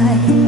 I.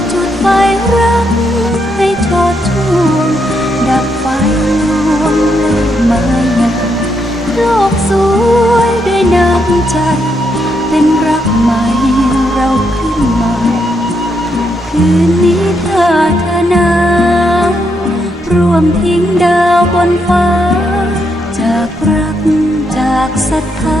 ศรัทธา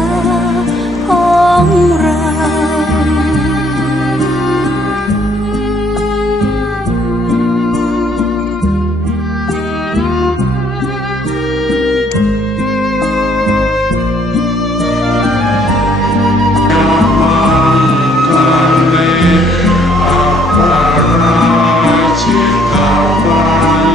ของเรา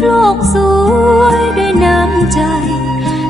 โลกสวยด้วยน้ำใจ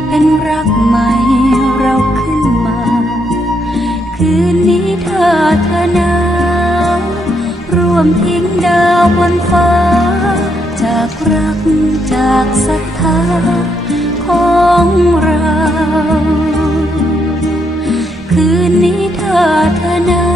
เป็นรักใหม่เราขึ้นมา คืนนี้เธอเธอนาร่วมทิ้งดาวบนฟ้า จากรักจากศรัทธาของเรา คืนนี้เธอเธอนา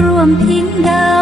ร่วมทิ้งดาว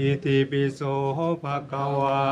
อิติปิโสภะคะวา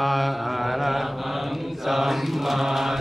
อะระหังสัมมา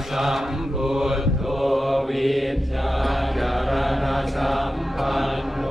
สัมพุทโธวิชชาจารณะสัมปันโน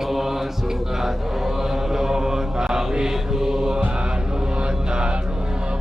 สุขโตโลกาวิทูอนุตตโร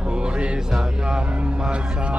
ปุริสธรรมสามาสา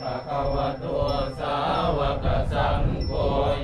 ภะคะวะโตสาวกสังโฆ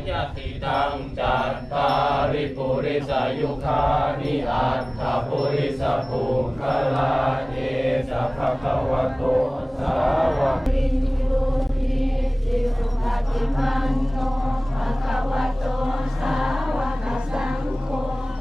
ยะติตังจัตตาริปุริสายุคานิอัตถปุริสภูมิคลาเอสะภะคะวะโตสาวกวินยุติสิสุปฏิปันโนภะคะวะโตสาวกสังโฆ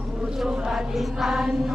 มุจุปฏิปันโน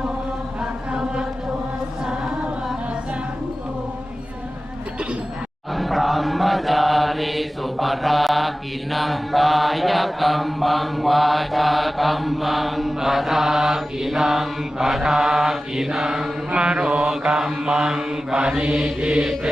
กัมมังปะทากินังปะทากินังมโนกัมมังปะนิทิเต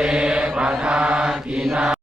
ปทากินัง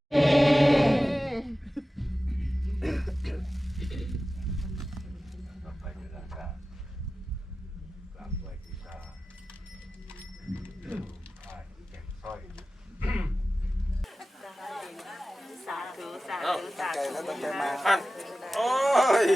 สาธุสาธุสาธุ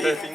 เจอสิง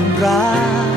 ความรัก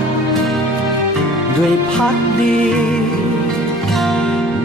ด้วยพักดี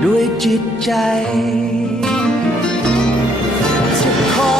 ด้วยจิตใจ จะขอ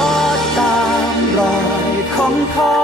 ตามรอยของพ่อ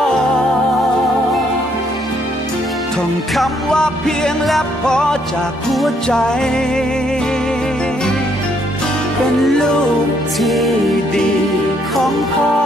ท่องคำว่าเพียงและพอจากหัวใจ เป็นลูกที่ดีของพ่อ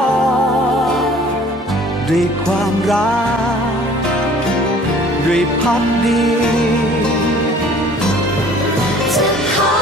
ด้วยความรัก ด้วยพักดีจะขอ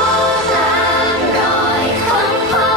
ตามรอยของพ่อ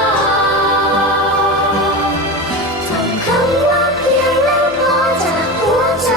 ท่องคำว่าเพียงและพอจากหัวใจ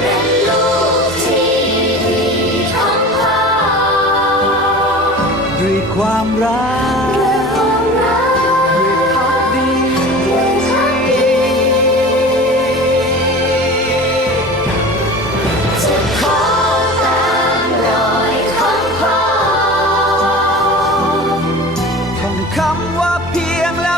เป็นลูกที่ดีของพ่อด้วยความรักด้วยความรัก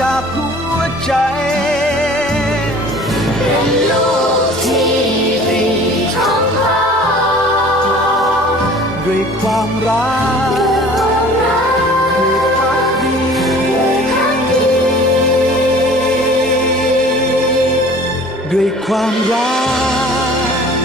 จากหัวใจ เป็นลูกที่ดีของพ่อด้วยความรักความรักด้วยพักดีด้วยความรัก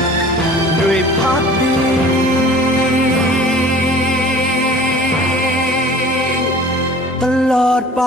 ด้วยพักดี ตลอดไป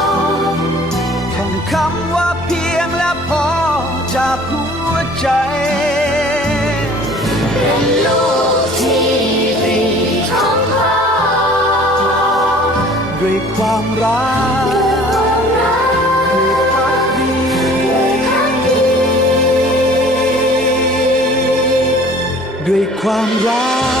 ความรัก